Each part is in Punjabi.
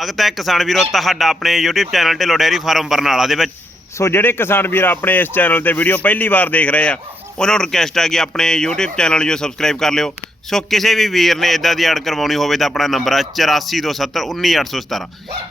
ਸਵਾਗਤ ਹੈ ਕਿਸਾਨ ਵੀਰੋ ਤੁਹਾਡਾ ਆਪਣੇ YouTube channel Dhillon dairy farm Barnala ਦੇ ਵਿੱਚ। ਸੋ ਜਿਹੜੇ ਕਿਸਾਨ ਵੀਰ ਆਪਣੇ ਇਸ ਚੈਨਲ ਤੇ ਵੀਡੀਓ ਪਹਿਲੀ ਵਾਰ ਦੇਖ ਰਹੇ ਆ, ਉਹਨਾਂ ਨੂੰ ਰਿਕਵੈਸਟ ਆ ਕਿ ਆਪਣੇ YouTube ਚੈਨਲ ਜੋ ਸਬਸਕ੍ਰਾਈਬ ਕਰ ਲਿਓ। ਸੋ ਕਿਸੇ ਵੀ ਵੀਰ ਨੇ ਇਦਾਂ ਦੀ ਐਡ ਕਰਵਾਉਣੀ ਹੋਵੇ ਤਾਂ ਆਪਣਾ ਨੰਬਰ ਹੈ 8427191817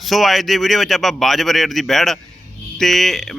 ਸੋ ਅੱਜ ਦੀ ਵੀਡੀਓ ਵਿੱਚ ਆਪਾਂ ਬਾਜਬ ਰੇਟ ਦੀ ਬੈੜ ਤੇ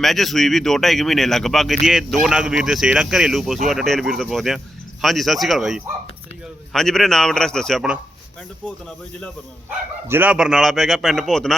ਮੈਜ ਸੂਈ ਵੀ 2.5 ਮਹੀਨੇ ਲਗਭਗ ਦੀ ਇਹ ਦੋ ਨਗ ਵੀਰ ਦੇ ਸੇਲ ਆ, ਘਰੇਲੂ ਪਸ਼ੂ ਆ ਡਿਟੇਲ ਵੀਰ ਤੋਂ ਪੁੱਛਦੇ ਆ। ਹਾਂਜੀ, ਸਤਿ ਸ਼੍ਰੀ ਅਕਾਲ ਬਾਈ ਸਹੀ ਹਾਂਜੀ ਵੀਰੇ, ਨਾਮ ਐਡਰੈਸ ਦੱਸਿਓ ਆਪਣਾ। ਪਿੰਡ ਭੋਤਨਾ ਬਈ ਜ਼ਿਲ੍ਹਾ ਬਰਨਾਲਾ। ਜ਼ਿਲ੍ਹਾ ਬਰਨਾਲਾ ਪੈਗਾ ਪਿੰਡ ਭੋਤਨਾ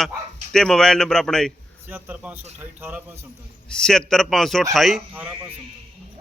ਤੇ ਮੋਬਾਈਲ ਨੰਬਰ ਆਪਣਾ ਜੀ। 76528 18547 76528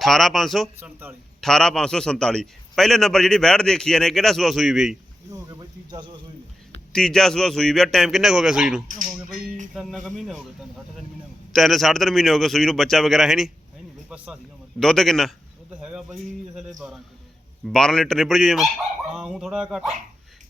18547 18547 47 ਪਹਿਲੇ ਨੰਬਰ ਜਿਹੜੀ ਬੈਠ ਦੇਖੀ ਨੇ ਕਿਹੜਾ ਸੂਆ ਸੂਈ ਇਹ ਹੋ ਬਈ ਤੀਜਾ ਸੂਈ ਸੂਆ ਸੂਈ ਵੀ ਟਾਈਮ ਕਿੰਨਾ ਕੁ ਹੋ ਗਿਆ ਸੂਈ ਨੂੰ? ਹੋ ਗਏ ਬਈ ਤਿੰਨ ਕੁ ਮਹੀਨੇ ਹੋ ਗਏ ਤਿੰਨ ਸਾਢੇ ਤਿੰਨ ਮਹੀਨੇ ਹੋ ਗਏ। ਤਿੰਨ ਸਾਢੇ ਤਿੰਨ ਮਹੀਨੇ ਹੋ ਗਏ ਸੂਈ ਨੂੰ ਬੱਚਾ ਵਗੈਰਾ ਹੈ ਨਹੀਂ? ਹੈ ਨਹੀਂ ਬਈ ਪੱਸਾ ਸੀਗਾ ਮਰ ਦੁੱਧ ਕਿੰਨਾ? ਦੁੱਧ ਹੈਗਾ ਬਈ ਇਸਲੇ 12 ਕਿਲੋ। 12 ਲੀਟਰ ਨਿਬੜ ਜੂ ਜਮਾ ਹਾਂ ਉਹ ਥੋੜਾ ਘੱਟ ਆ।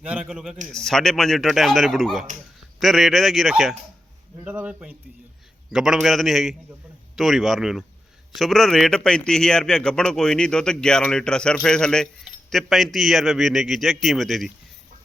11 ਕਿਲੋ ਕਹਿ ਕੇ ਦੇ ਦਾਂ 5.5 ਲੀਟਰ ਟਾਈਮ ਦਾ ਨਿਬੜੂਗਾ। ਤੇ ਰੇਟ ਇਹਦਾ ਕੀ ਰੱਖਿਆ? ਇਹਦਾ ਤਾਂ ਬਈ 35000 ਗੱਬਣ ਵਗੈਰਾ ਤਾਂ ਨਹੀਂ ਹੈਗੀ? ਗੱਬਣ ਧੋਰੀ ਬਾਹਰ ਨੂੰ ਇਹਨੂੰ। ਸੋ ਵੀਰੋ ਰੇਟ 35000 ਰੁਪਏ ਗੱਬਣ ਕੋਈ ਨਹੀਂ ਦੁੱਧ 11 ਲੀਟਰ ਆ, ਸਿਰਫ ਇਹ ਥੱਲੇ। ਤੇ 35000 ਰੁਪਏ ਵੀਰ ਨੇ ਕੀਤੀ ਹੈ ਕੀਮਤ ਇਹਦੀ।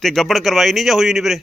ਤੇ ਗੱਬਣ ਕਰਵਾਈ ਨਹੀਂ ਜਾਂ ਹੋਈ ਨਹੀਂ ਵੀਰੇ?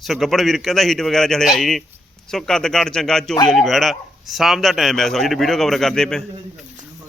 ਸੋ ਗੱਬਣ ਵੀਰ ਕਹਿੰਦਾ ਹੀਟ ਵਗੈਰਾ ਚਲੇ ਆਈ ਨਹੀਂ। ਸੋ ਕੱਦ ਕਾਠ ਚੰਗਾ ਝੋੜੀ ਵਾਲੀ ਬੈੜਾ ਸ਼ਾਮ ਦਾ ਟਾਈਮ ਹੈ ਸੋ ਜਿਹੜੀ ਵੀਡੀਓ ਕਵਰ ਕਰਦੇ ਪਏ।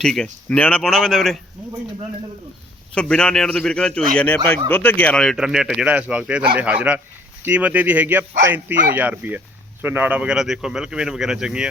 ਠੀਕ ਹੈ। ਨਿਆਣਾ ਪਾਉਣਾ ਪੈਂਦਾ ਵੀਰੇ? ਨਹੀਂ ਬਈ ਨਿਬੜਾ ਲੱਗੋ ਸੋ ਬਿਨਾ ਨਿਆਣ ਤੋਂ ਵੀਰ ਕਹਿੰਦਾ ਚੋਈ ਜਾਂਦੇ ਆਪਾਂ ਦੁੱਧ 11 ਲੀਟਰ ਨੈਟ ਜਿਹੜਾ ਇਸ ਵਕਤ ਇਹ ਥੱਲੇ ਹਾਜ਼ਰਾ ਕੀਮਤ ਇਹਦੀ ਹੈਗੀ ਆ 35000 ਰੁਪਏ ਸੋ ਨਾੜਾ ਵਗੈਰਾ ਦੇਖੋ ਮਿਲਕ ਵੇਨ ਵਗੈਰਾ ਚੰਗੀ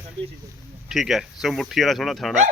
ਠੀਕ ਹੈ, ਸੋ ਮੁੱਠੀ ਵਾਲਾ ਸੋਹਣਾ ਥਾਣਾ।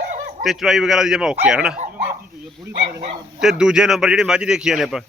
ਤੇ ਚਵਾਈ ਵਗੈਰਾ ਦੀ ਜਮਾ ਓਕੇ ਆ, ਹਨਾ? ਹੈ ਮਰਜ਼ੀ ਤੇ ਦੂਜੇ ਨੰਬਰ ਜਿਹੜੀ ਮੱਝ ਦੇਖੀ ਨੇ ਆਪਾਂ।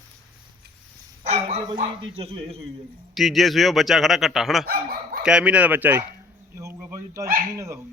ਤੀਜੇ ਸੂਏ ਉਹ ਬੱਚਾ ਖੜਾ ਕੱਟਾ ਹਨਾ? ਕੈ ਮਹੀਨੇ ਦਾ ਬੱਚਾ ਜੀ ਇਹ ਹੋਊਗਾ ਬਈ 2.5 ਮਹੀਨੇ ਦਾ ਹੋ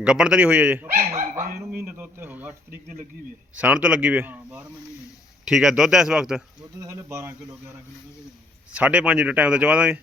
ਗੱਬਣ ਤਾਂ ਨਹੀਂ ਹੋਈ ਅਜੇ? ਬਈ ਇਹਨੂੰ ਮਹੀਨੇ ਤੋਂ ਉੱਤੇ ਹੋਊਗਾ 8 ਤਰੀਕ ਦੀ ਲੱਗੀ ਵੀ ਹੈ। ਸਾਣ ਤੋਂ ਲੱਗੀ ਵੇ ਹਾਂ? 12 ਮਹੀਨੇ ਠੀਕ ਹੈ ਦੁੱਧ ਇਸ ਵਕਤ? ਦੁੱਧ ਦੇ ਹਲੇ 12 ਕਿਲੋ 11 ਕਿਲੋ ਦੇ ਦੇ 5.5 ਲੀਟਰ ਟਾਈਮ ਦਾ ਚਵਾ ਦਾਂਗੇ।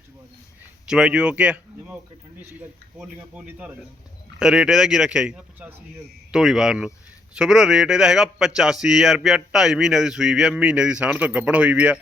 ਚਵਾਈ ਜੀ ਓਕੇ ਆ? ਜਿਵੇਂ ਓਕੇ ਠੰਡੀ ਸੀ ਦਾ ਪੋਲੀਆਂ ਪੋਲੀ ਧਰ ਜਾ ਰੇਟ ਇਹਦਾ ਕੀ ਰੱਖਿਆ ਜੀ? ਇਹ 85000 ਧੋਰੀ ਬਾਹਰ ਨੂੰ। ਸੋ ਵੀਰੋ ਰੇਟ ਇਹਦਾ ਹੈਗਾ 85000 ਰੁਪਇਆ 2.5 ਮਹੀਨੇ ਦੀ ਸੂਈ ਵੀ ਆ ਮਹੀਨੇ ਦੀ ਸਾਣ ਤੋਂ ਗੱਬਣ ਹੋਈ ਵੀ ਆ।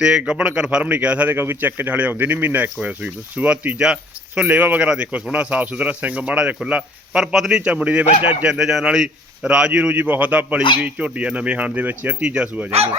ਤੇ ਗੱਬਣ ਕਨਫਰਮ ਨਹੀਂ ਕਹਿ ਸਕਦੇ ਕਿਉਂਕਿ ਚੈੱਕ 'ਚ ਹਲੇ ਆਉਂਦੇ ਨਹੀਂ ਮਹੀਨਾ ਇੱਕ ਹੋਇਆ ਸੂਈ ਨੂੰ। ਸੂਆ ਤੀਜਾ, ਸੋ ਲੇਵਾ ਵਗੈਰਾ ਦੇਖੋ, ਸੋਹਣਾ, ਸਾਫ਼ ਸੁਥਰਾ, ਸਿੰਘ ਮਾੜਾ ਜਿਹਾ ਖੁੱਲਾ ਪਰ ਪਤਲੀ ਚਮੜੀ ਦੇ ਵਿੱਚ ਆ ਜਿੰਦ ਜਾਨ ਵਾਲੀ ਰਾਜੀ ਰੂਜੀ ਬਹੁਤ ਆ, ਭਲੀ ਵੀ ਝੋਟੀ ਆ, ਨਵੇਂ ਹਾਣ ਦੇ ਵਿੱਚ ਆ, ਤੀਜਾ ਸੂਆ ਜਾਂਦੇ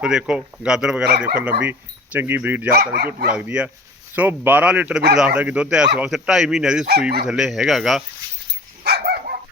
ਸੋ ਦੇਖੋ, ਗਾਦਰ ਵਗੈਰਾ ਦੇਖੋ, ਲੰਬੀ, ਚੰਗੀ ਬਰੀਡ ਜਾਤ ਵਾਲੀ ਝੋਟੀ ਲੱਗਦੀ ਆ। ਸੋ 12 ਲੀਟਰ ਵੀ ਦੱਸਦਾ ਕਿ ਦੁੱਧ ਇਸ ਵਕਤ 2.5 ਮਹੀਨੇ ਦੀ ਸੂਈ ਵੀ ਥੱਲੇ ਹੈਗਾਗਾ।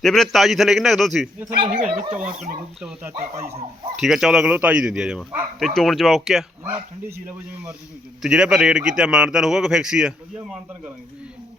ਤੇ ਵੀਰੇ ਤਾਜੀ ਥੱਲੇ ਕਿੰਨਾ ਕੁ ਦੁੱਧ ਸੀ? ਇਹ ਥੱਲੇ ਹੈਗਾ ਵੀ 14 ਕਿਲੋ ਦੁੱਧ 14 ਤਾਂ ਪਾਈ ਸੀ ਠੀਕ ਹੈ 14 ਕਿਲੋ ਤਾਜੀ ਦਿੰਦੀ ਆ ਜਮਾ। ਤੇ ਚੋਣ ਚ ਓਕੇ ਆ? ਜਿਵੇਂ ਠੰਡੀ ਸੀ ਲਵੋ ਜਿਵੇਂ ਮਰਜ਼ੀ ਕੋਈ ਤੇ ਜਿਹੜੇ ਆਪਾਂ ਰੇਟ ਕੀਤੇ ਮਾਨਤਾਨ ਹੋਊਗਾ ਕਿ ਫਿਕਸ ਹੀ ਆ? ਵਧੀਆ ਮਾਨਤਨ ਕਰਾਂਗੇ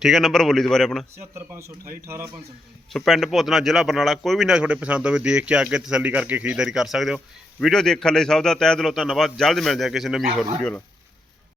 ਠੀਕ ਹੈ ਨੰਬਰ ਬੋਲੀ ਦੁਬਾਰੇ ਆਪਣਾ। 76528 18547 ਸੋ ਪਿੰਡ ਭੋਤਨਾ ਜ਼ਿਲ੍ਹਾ ਬਰਨਾਲਾ ਕੋਈ ਵੀ ਨਾ ਤੁਹਾਡੇ ਪਸੰਦ ਹੋਵੇ ਦੇਖ ਕੇ ਆ ਕੇ ਤਸੱਲੀ ਕਰਕੇ ਖਰੀਦਦਾਰੀ ਕਰ ਸਕਦੇ ਹੋ। ਵੀਡੀਓ ਦੇਖਣ ਲਈ ਸਭ ਦਾ ਤਹਿ ਦਿਲੋਂ ਧੰਨਵਾਦ। ਜਲਦ ਮਿਲਦੇ ਆ ਕਿਸੇ ਨਵੀਂ ਹੋਰ ਵੀਡੀਓ ਨਾਲ।